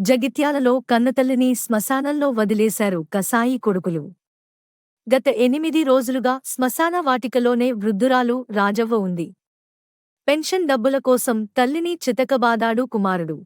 జగిత్యాలలో కన్నతల్లిని శ్మశానంలో వదిలేశారు కసాయి కొడుకులు. గత ఎనిమిది రోజులుగా శ్మశాన వాటికలోనే వృద్ధురాలు రాజవ్వ ఉంది. పెన్షన్ డబ్బుల కోసం తల్లిని చితకబాదాడు కుమారుడు.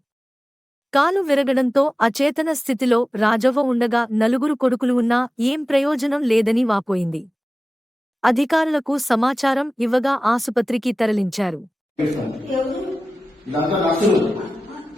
కాలు విరగడంతో అచేతన స్థితిలో రాజవ్వ ఉండగా నలుగురు కొడుకులు ఉన్నా ఏం ప్రయోజనం లేదని వాపోయింది. అధికారులకు సమాచారం ఇవ్వగా ఆసుపత్రికి తరలించారు.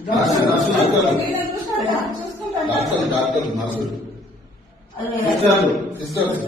ఇదంతా నర్సులు నర్సులు సిస్టర్లు సిస్టర్స్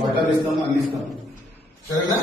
బట్టలు ఇస్తాను అన్ని ఇస్తాను సరేనా?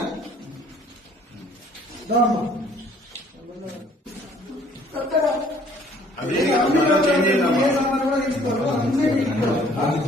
అదే. అదే